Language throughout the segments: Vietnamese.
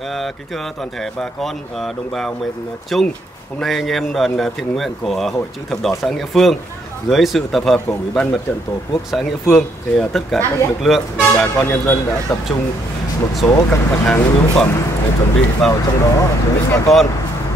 À, kính thưa toàn thể bà con à, đồng bào miền Trung, hôm nay anh em đoàn ờ, thiện nguyện của Hội chữ thập đỏ xã Nghĩa Phương dưới sự tập hợp của Ủy ban Mặt trận Tổ quốc xã Nghĩa Phương thì à, tất cả các lực lượng bà con nhân dân đã tập trung một số các mặt hàng nhu yếu phẩm để chuẩn bị vào trong đó với bà con.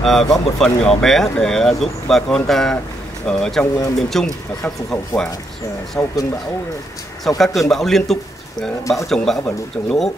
À, góp một phần nhỏ bé để giúp bà con ta ở trong miền Trung khắc phục hậu quả sau cơn bão sau các cơn bão liên tục bão trồng bão và lũ trồng lũ.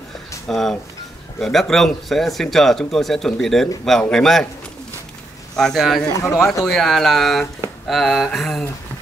À, Đắk Rông sẽ xin chờ chúng tôi sẽ chuẩn bị đến vào ngày mai. Và sau đó tôi là, là à,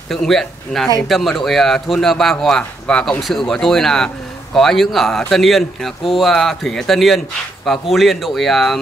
tự nguyện là thành tâm ở đội thôn Ba Gò. Và cộng sự của tôi là có những ở Tân Yên cô Thủy ở Tân Yên và cô Liên đội à,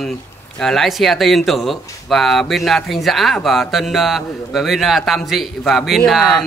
à, lái xe Tây Yên Tử và bên à, Thanh Giã và Tân à, và bên à, Tam Dị và bên à,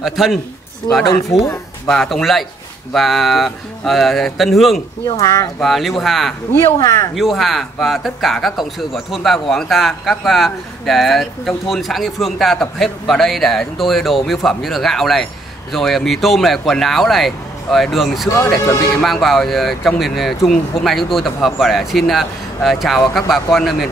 à, Thân và Đông Phú và Tổng Lệnh và uh, Tân Hương Nhiêu Hà. và Lưu Hà. Nhiêu Hà. Nhiêu Hà và tất cả các cộng sự của thôn Ba Gò ta các uh, để trong thôn xã Nghĩa Phương ta tập hết vào đây để chúng tôi đồ miêu phẩm như là gạo này rồi mì tôm này quần áo này rồi đường sữa để chuẩn bị mang vào trong miền Trung. Hôm nay chúng tôi tập hợp và để xin uh, chào các bà con miền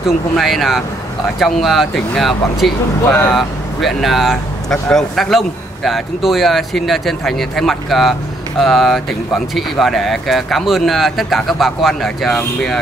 Trung hôm nay là ở trong uh, tỉnh uh, Quảng Trị và huyện uh, Đắk Nông. Đắk Nông. Để chúng tôi uh, xin chân thành thay mặt uh, tỉnh Quảng Trị và để cảm ơn uh, tất cả các bà con ở,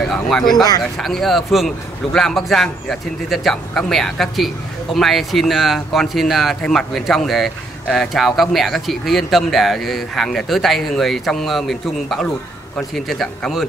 ở ngoài miền Bắc ở xã Nghĩa Phương, Lục Lam, Bắc Giang. Xin trân trọng các mẹ, các chị. Hôm nay xin uh, con xin uh, thay mặt miền trong để uh, chào các mẹ, các chị cứ yên tâm để hàng để tới tay người trong uh, miền Trung bão lụt. Con xin trân trọng cảm ơn.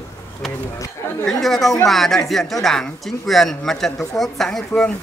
Kính thưa các ông bà đại diện cho Đảng, chính quyền, Mặt trận Tổ quốc xã Nghĩa Phương,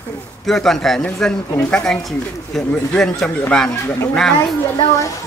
thưa toàn thể nhân dân cùng các anh chị thiện nguyện viên trong địa bàn huyện Lục Nam.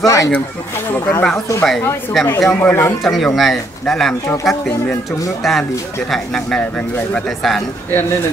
Do ảnh hưởng của cơn bão số 7 kèm theo mưa lớn trong nhiều ngày đã làm cho các tỉnh miền Trung nước ta bị thiệt hại nặng nề về người và tài sản.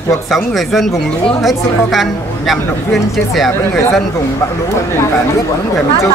Cuộc sống người dân vùng lũ hết sức khó khăn nhằm động viên chia sẻ với người dân vùng bão lũ cùng cả nước hướng người miền Trung.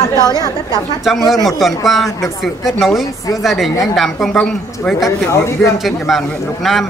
Trong hơn một tuần qua được sự kết nối giữa gia đình anh Đàm Công Bông với các thiện nguyện viên trên địa bàn huyện Lục Nam,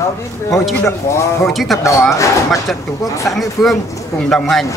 Hội chữ đỏ, Hội chữ thập đỏ, Mặt trận Tổ quốc xã Nghĩa Phương cùng đồng hành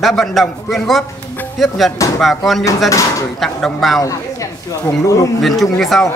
đã vận động quyên góp tiếp nhận bà con nhân dân gửi tặng đồng bào vùng lũ lụt miền Trung như sau.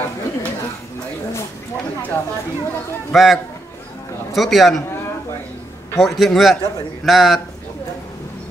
Về số tiền hội thiện nguyện là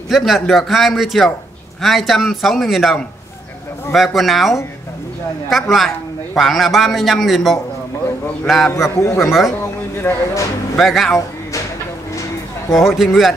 tiếp nhận được 20 triệu 260 nghìn đồng. Về quần áo các loại khoảng là 35 nghìn bộ là vừa cũ vừa mới. Về gạo của hội thiện nguyện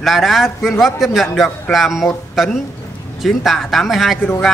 là đã quyên góp tiếp nhận được là 1 tấn 9 tạ 82 kg.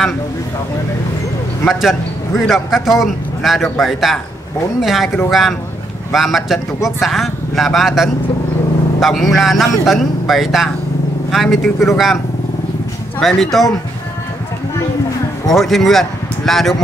Mặt trận huy động các thôn là được 7 tạ 42 kg và mặt trận tổ quốc xã là 3 tấn. Tổng là 5 tấn 7 tạ 24 kg. Về mì tôm của hội thiện nguyện là được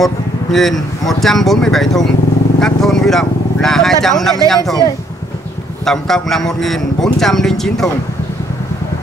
1.147 thùng, các thôn huy động là 255 thùng. Tổng cộng là 1.409 thùng.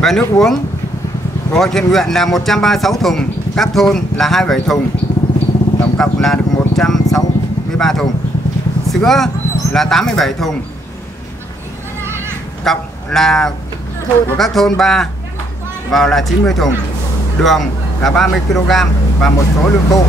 Về nước uống của hội thiện nguyện là 136 thùng, các thôn là 27 thùng. Tổng cộng là được 163 thùng. Sữa là 87 thùng. Cộng là của các thôn 3 vào là 90 thùng. Đường là 30 kg và một số lương khô.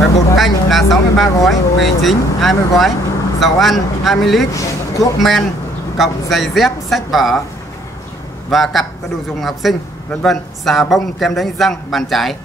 Về bột canh là 63 gói, mì chính 20 gói, dầu ăn 20 lít, thuốc men, cộng giày dép, sách vở và cặp các đồ dùng học sinh, vân vân, xà bông, kem đánh răng, bàn chải.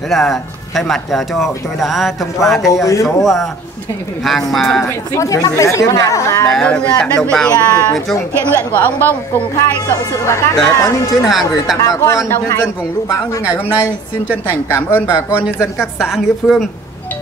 Đấy là thay mặt uh, cho hội tôi đã thông qua cái uh, số uh, hàng mà đơn vị đã tiếp nhận để gửi tặng đồng bào miền Trung. thiện nguyện của ông Bông cùng khai cộng sự và các Để có những chuyến hàng gửi tặng bà bà con nhân hành. dân vùng lũ bão như ngày hôm nay, xin chân thành cảm ơn bà con nhân dân các xã Nghĩa Phương,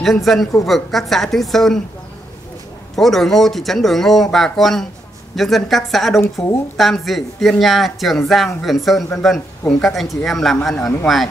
nhân dân khu vực các xã Tứ Sơn, phố Đồi Ngô, thị trấn Đồi Ngô, bà con nhân dân các xã Đông Phú, Tam Dị, Tiên Nha, Trường Giang, Huyền Sơn vân vân cùng các anh chị em làm ăn ở nước ngoài.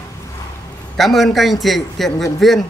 Cảm ơn các anh chị thiện nguyện viên,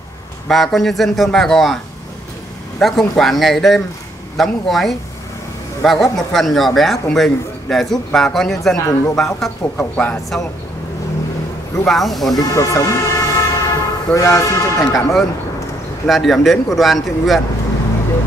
bà con nhân dân thôn Ba Gò đã không quản ngày đêm đóng gói và góp một phần nhỏ bé của mình để giúp bà con nhân dân vùng lũ bão khắc phục hậu quả sau lũ bão ổn định cuộc sống. Tôi à, xin chân thành cảm ơn là điểm đến của đoàn thiện nguyện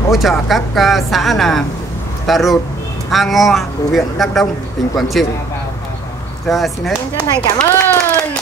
hỗ trợ các à, xã là Tà Rụt, A Ngo của huyện Đắk Đông, tỉnh Quảng Trị. Rồi, xin hết. chân thành cảm ơn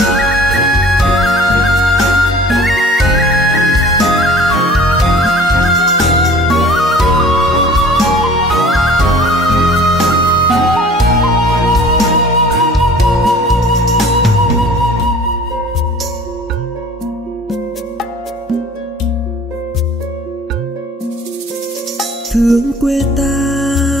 thương quê ta,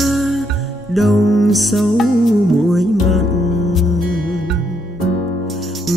đông sâu muối mặn.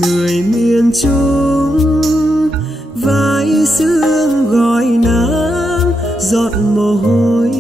Người miền trung vai xương gọi nắng giọt mồ hôi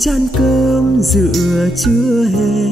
chăn cơm dựa chưa hè,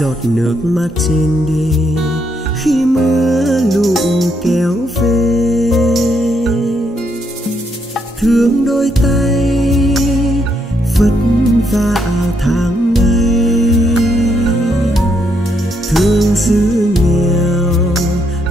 giọt nước mắt trên đê khi mưa lũ kéo về, thương đôi tay ta tháng ngày thương xứ nghèo,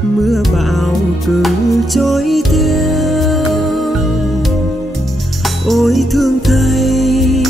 mưa bão cứ trôi theo. Ôi thương thay,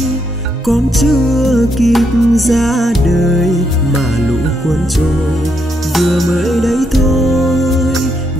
con chưa kịp ra đời mà lũ cuốn trôi. Vừa mới đây thôi,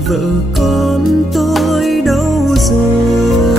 vợ con tôi đâu rồi?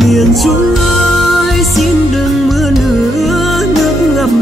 Miền trung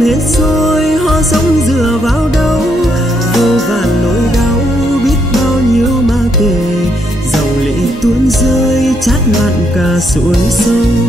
hết rồi họ sống dựa vào đâu? Vô vàn nỗi đau biết bao nhiêu ma kể. Dòng lệ tuôn rơi, chát ngạn cả suối sông.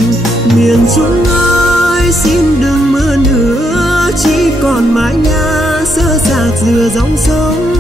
Miền trung ơi, xin đừng mưa nữa. Chỉ còn mái nhà sơ sạc dừa dòng sông.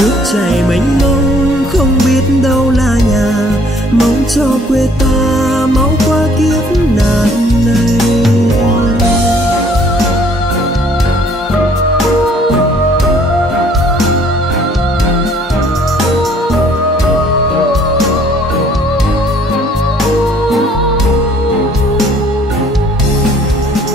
Nước chảy mênh mông, không biết đâu là nhà. Mong cho quê ta máu qua kiếp nạn này.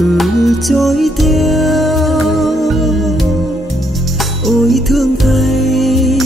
Cứ trôi theo. Ôi, thương thay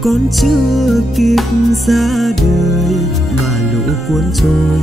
con chưa kịp ra đời mà lũ cuốn trôi.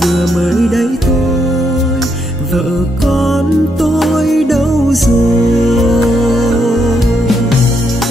Vừa mới đây thôi, vợ con tôi đâu rồi?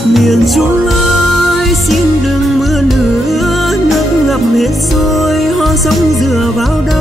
Miền trung ơi, xin đừng mưa nữa nước ngập hết rồi, hoa sống dựa vào đâu?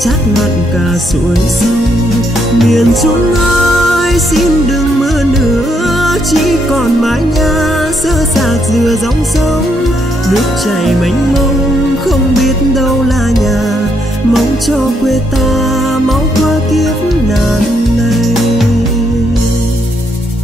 Chát mặn cả suối sông. Miền trung ơi, xin đừng mưa nữa, chỉ còn mái nhà sơ sạc dừa dòng sông. Nước chảy mênh mông, không biết đâu là nhà. Mong cho quê ta máu qua kiếp nạn này.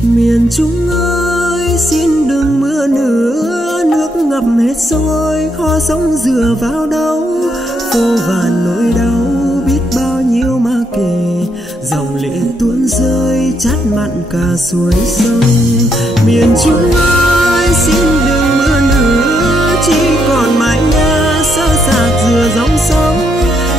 Miền trung ơi, xin đừng mưa nữa, nước ngập hết rồi khó sống dừa vào đâu? Vô vàn nỗi đau. Rơi chát mặn cả suối sông. Miền trung ơi, xin đừng mưa nữa chỉ còn mái nhà sơ sạt dừa dòng sông.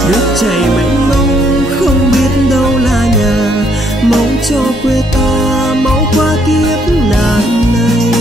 Nước chảy mênh mông, không biết đâu là nhà. Mong cho quê ta mau qua kiếp nạn này.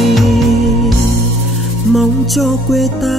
Mong cho quê ta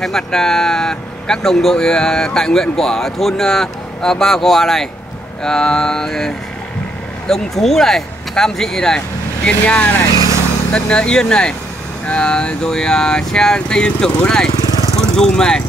thay mặt à, các đồng đội à, tại nguyện của thôn à, à Ba Gò này, à, Đông Phú này, Tam Dị này, Tiên Nha này, Tân Yên này, à, rồi à, xe Tây Yên Tử này, thôn Dùm này.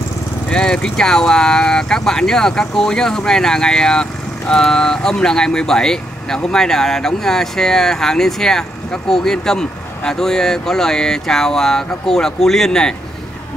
Thế, kính chào à, các bạn nhé, các cô nhé. Hôm nay là ngày à, à âm là ngày 17, là hôm nay là đóng à, xe hàng lên xe. Các cô yên tâm là tôi có lời chào các cô là cô Liên này.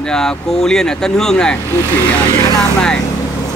Dạ, cô Liên ở Tân Hương này, cô Thủy ở Nhã Nam này,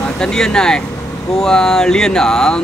ở Tân Yên này, cô ờ, Liên ở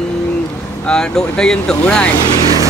ờ, đội Tây Yên Tử này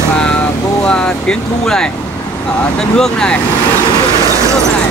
và cô ờ, Tiến Thu này ở Tân Hương này. Tân Hương này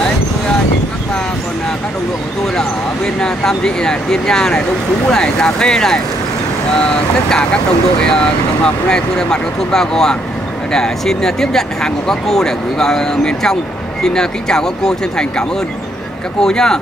đấy tôi thì các à, còn các đồng đội của tôi là ở bên Tam Dị này Tiên Nha này Đông Phú này Già Khê này. À, tất cả các đồng đội tổng hợp hôm nay tôi đã mặt ở thôn Ba Gò. Để xin tiếp nhận hàng của các cô để gửi vào miền trong xin ờ, kính chào các cô chân thành cảm ơn. Các cô nhá.